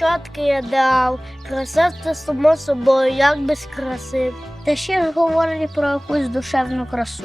нащадки ідеал. Краса це само собою, як без краси. Та ще ж говорили про якусь душевну красу.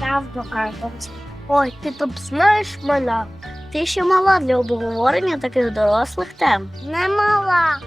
Правду кажуть. Ой, ти тут знаєш мала. Ти ще мала для обговорення таких дорослих тем. Не мала.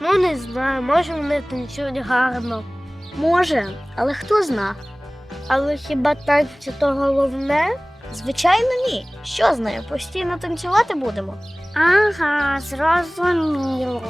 Ну не знаю, може вони танцюють гарно. Може, але хто зна? Але хіба танці то головне? Звичайно, ні. Що з нею? Постійно танцювати будемо. Ага, зрозуміло.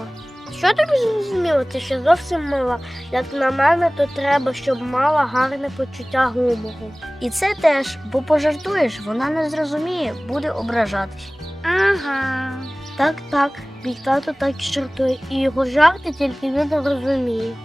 Що тобі зрозуміло? Ти ще зовсім мала. Як на мене, то треба, щоб мала гарне почуття гумору. І це теж, бо пожартуєш, вона не зрозуміє, буде ображатись. Ага. Так, так, мій тато так жартує. І його жарти тільки він не розуміє.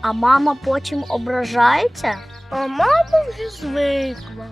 А мама потім ображається. А мама вже звикла.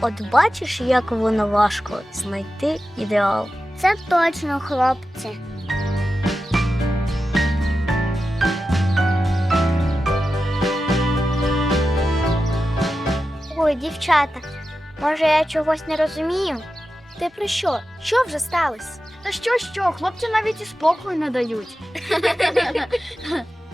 От бачиш, як воно важко знайти ідеал. Це точно, хлопці. Ой, дівчата, може я чогось не розумію? Ти про що? Що вже сталося? Та що, що, хлопці навіть і спокою не дають.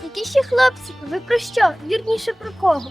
Які ще хлопці? Ви про що? Вірніше про кого?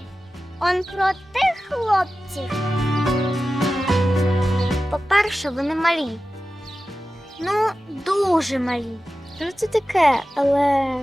Он про тих хлопців. По-перше, вони малі. Ну, дуже малі. Що це таке, але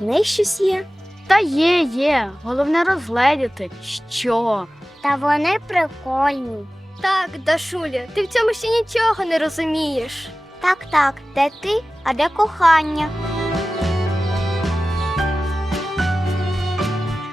в них щось є. Та є, є. Головне розгледіти. Що? Та вони прикольні. Так, Дашуля, ти в цьому ще нічого не розумієш. Так, так, де ти, а де кохання?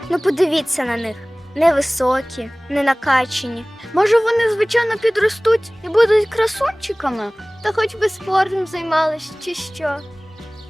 Ну подивіться на них. Невисокі, не накачені. Може, вони, звичайно, підростуть і будуть красунчиками? Та хоч би спортом займались, чи що.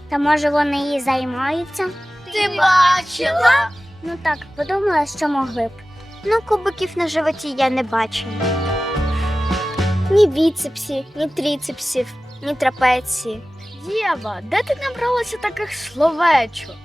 Та може вони і займаються? Ти бачила? Ну так, подумала, що могли б. Ну, кубиків на животі я не бачила. Ні біцепсів, ні тріцепсів, ні трапеції. Єва, де ти набралася таких словечок?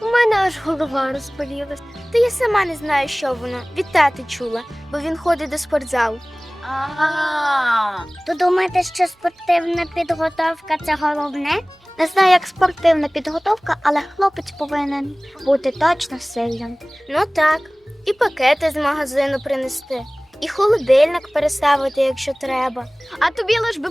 У мене аж голова розболілась. Та я сама не знаю, що воно. Від тати чула, бо він ходить до спортзалу. А, Ви думаєте, що спортивна підготовка це головне? Не знаю, як спортивна підготовка, але хлопець повинен бути точно сильним. Ну так, і пакети з магазину принести, і холодильник переставити, якщо треба. а тобі лиш би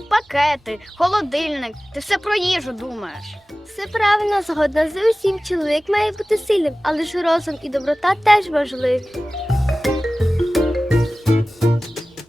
пакети, холодильник. Ти все про їжу думаєш. Все правильно, згодна з усім. Чоловік має бути сильним, але ж розум і доброта теж важливі.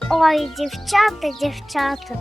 Ой, дівчата, дівчата.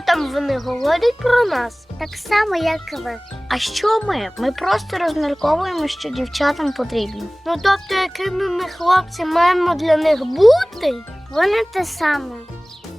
Що там вони говорять про нас? Так само, як і ви. А що ми? Ми просто розмірковуємо, що дівчатам потрібно. Ну тобто, якими ми хлопці маємо для них бути? Вони те саме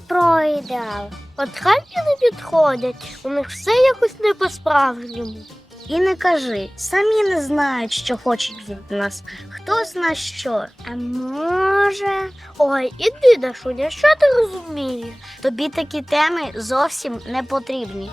про ідеал. От хай не підходять, у них все якось не по-справжньому. І не кажи, самі не знають, що хочуть від нас. Хто зна що. А може, Ой, іди, Дашуня, що ти розумієш? тобі такі теми зовсім не потрібні.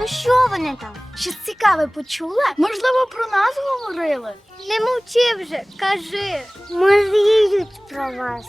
Ну що вони там? Щось цікаве почула? Можливо, про нас говорили? Не мовчи вже, кажи. Мріють про вас.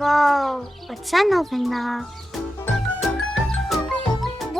Вау, оце новина.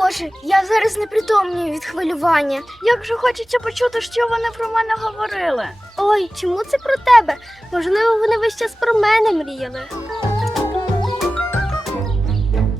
Боже, я зараз не притомнюю від хвилювання. Як же хочеться почути, що вони про мене говорили. Ой, чому це про тебе? Можливо, вони весь час про мене мріяли.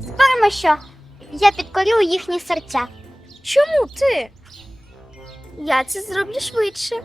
Скажемо, що я підкорю їхні серця. Чому ти? Я це зроблю швидше.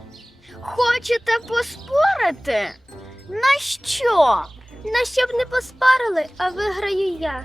Хочете поспорити? На що? На щоб не поспарили, а виграю я.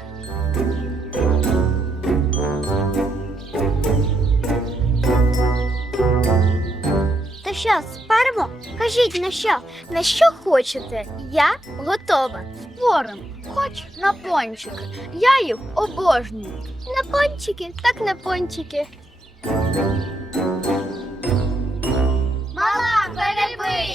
Що, спаримо? Кажіть, на що? На що хочете? Я готова. Спорим. Хоч на пончики. Я їх обожнюю. На пончики, так на пончики.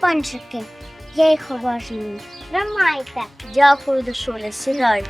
Пончики. Я їх обожнюю. Тримайте. Дякую, Дашуля, сідай.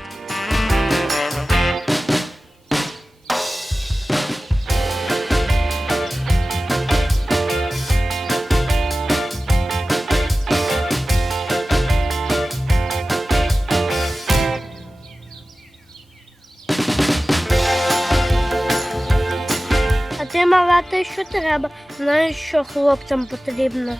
А ти мала те, що треба. Знаєш, що хлопцям потрібно.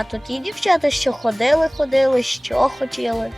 А тут і дівчата, що ходили, ходили, що хотіли.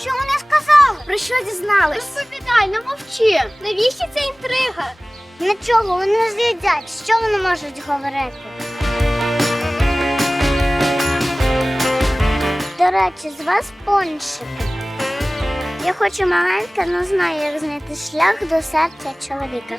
Що вони сказали? Про що дізнались? Розповідай, не мовчи. Навіщо ця інтрига? Нічого, вони з'їдять. Що вони можуть говорити? До речі, з вас пончики. Я хочу маленька, але знаю, як знайти шлях до серця чоловіка.